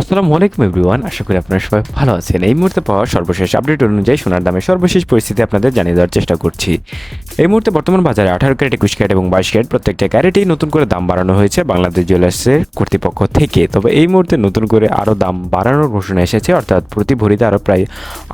আসসালামু আলাইকুম এভরিওয়ান, আশা করি আপনারা সবাই ভালো আছেন। এই মুহূর্তে পাওয়া সর্বশেষ আপডেট অনুযায়ী সোনার দামের সর্বশেষ পরিস্থিতি আপনাদের জানিয়ে দেওয়ার চেষ্টা করছি। এই মুহূর্তে বর্তমান বাজারে আঠারো ক্যারেট, একুশ ক্যারেট এবং বাইশ ক্যারেট প্রত্যেকটা ক্যারেটেই নতুন করে দাম বাড়ানো হয়েছে বাংলাদেশ জুয়েলার্সের কর্তৃপক্ষ থেকে। তবে এই মুহূর্তে নতুন করে আরও দাম বাড়ানোর ঘোষণা এসেছে, অর্থাৎ প্রতি ভরিতে আরও প্রায়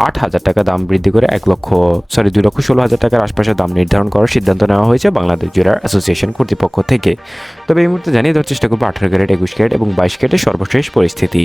আট হাজার টাকা দাম বৃদ্ধি করে এক লক্ষ, সরি, দুই লক্ষ ষোলো হাজার টাকার আশপাশে দাম নির্ধারণ করার সিদ্ধান্ত নেওয়া হয়েছে বাংলাদেশ জুয়েলার অ্যাসোসিয়েশন কর্তৃপক্ষ থেকে। তবে এই মুহূর্তে জানিয়ে দেওয়ার চেষ্টা করব আঠারো ক্যারেট, একুশ ক্যারেট এবং বাইশ ক্যারেটের সর্বশেষ পরিস্থিতি।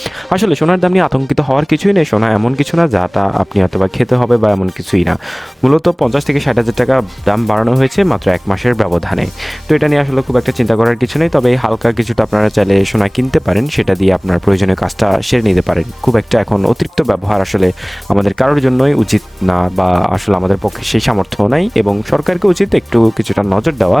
আসলে সোনার দাম নিয়ে আতঙ্কিত হওয়ার কিছুই নেই সোনা, এমন কিছু না যা তা আপনি হয়তো বা খেতে হবে বা এমন কিছুই না। মূলত পঞ্চাশ থেকে ষাট হাজার টাকা দাম বাড়ানো হয়েছে মাত্র এক মাসের ব্যবধানে। তো এটা নিয়ে আসলে খুব একটা চিন্তা করার কিছু নেই, তবে এই হালকা কিছুটা আপনারা চাইলে সোনা কিনতে পারেন, সেটা দিয়ে আপনার প্রয়োজনীয় কাজটা সেরে নিতে পারেন। খুব একটা এখন অতিরিক্ত ব্যবহার আসলে আমাদের কারোর জন্যই উচিত না বা আসলে আমাদের পক্ষে সেই সামর্থ্য নাই এবং সরকারকে উচিত একটু কিছুটা নজর দেওয়া।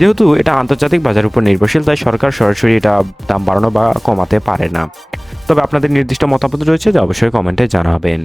যেহেতু এটা আন্তর্জাতিক বাজারের উপর নির্ভরশীল, তাই সরকার সরাসরি এটা দাম বাড়ানো বা কমাতে পারে না। তবে আপনাদের নির্দিষ্ট মতামত রয়েছে যা অবশ্যই কমেন্টে জানাবেন।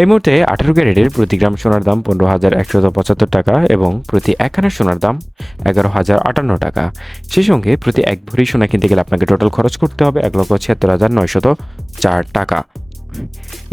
এই মুহূর্তে আঠারো ক্যারেটের প্রতি গ্রাম সোনার দাম পনেরো হাজার একশত পঁচাত্তর টাকা এবং প্রতি একখানা সোনার দাম এগারো হাজার আটান্ন টাকা। সেই সঙ্গে প্রতি এক ভরি সোনা কিনতে গেলে আপনাকে টোটাল খরচ করতে হবে এক লক্ষ ছিয়াত্তর হাজার নয়শত চার টাকা।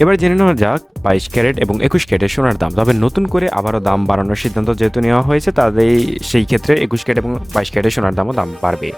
এবার জেনে নেওয়া যাক, বাইশ ক্যারেট এবং একুশ ক্যারেটের সোনার দাম। তবে নতুন করে আবারও দাম বাড়ানোর সিদ্ধান্ত যেহেতু নেওয়া হয়েছে তাদের সেই ক্ষেত্রে একুশ ক্যারেট এবং বাইশ ক্যারেটের সোনার দামও দাম বাড়বে।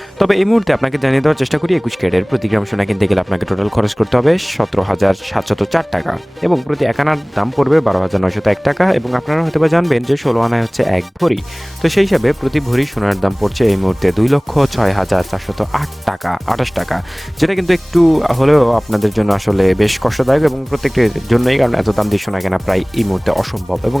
তবে এই মুহূর্তে আপনাকে জানিয়ে দেওয়ার চেষ্টা করি, একুশ ক্যারেটের প্রতি গ্রাম সোনা কিনতে গেলে আপনাকে টোটাল খরচ করতে হবে সতেরো হাজার সাতশত চার টাকা এবং প্রতি এক আনার দাম পড়বে বারো হাজার নয়শত এক টাকা এবং আপনারা হয়তো বা জানবেন যে ষোলো আনায় হচ্ছে এক ভরি। তো সেই হিসাবে প্রতি ভরি সোনার দাম পড়ছে এই মুহূর্তে দুই লক্ষ ছয় হাজার চারশত আট টাকা, আঠাশ টাকা। যেটা কিন্তু একটু হলেও আপনাদের জন্য আসলে বেশ কষ্টদায়ক এবং প্রত্যেকটির জন্যই, কারণ এত দাম দিয়ে সোনা কেনা প্রায় এই মুহূর্তে অসম্ভব এবং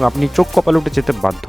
আপনি চোখ কপাল উঠে যেতে বাধ্য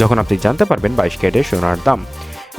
যখন আপনি জানতে পারবেন বাইশ ক্যারেটের সোনার দাম।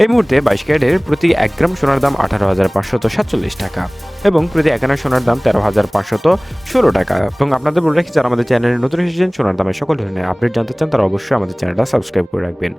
এই মুহূর্তে বাইশ ক্যারেটের প্রতি এক গ্রাম সোনার দাম আঠারো হাজার পাঁচশত সাতচল্লিশ টাকা এবং প্রতি এক আনা সোনার দাম তেরো হাজার পাঁচশত ষোলো টাকা। এবং আপনাদের বলে রাখি, যারা আমাদের চ্যানেলে নতুন এসেছেন, সোনার দামের সকল ধরনের আপডেট জানতে চান, তারা অবশ্যই আমাদের চ্যানেলটা সাবস্ক্রাইব করে রাখবেন।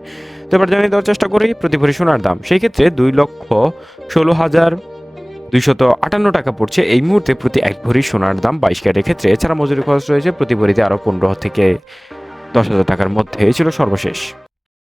তো এবার জানিয়ে দেওয়ার চেষ্টা করি প্রতি ভরি সোনার দাম। সেই ক্ষেত্রে দুই লক্ষ ষোলো হাজার দুইশত আটান্ন টাকা পড়ছে। এই মুহূর্তে প্রতি এক ভরি সোনার দাম বাইশ ক্যারেটের ক্ষেত্রে। এছাড়া মজুরি খরচ রয়েছে প্রতি ভরিতে আরও পনেরো থেকে দশ হাজার টাকার মধ্যে। ছিল সর্বশেষ।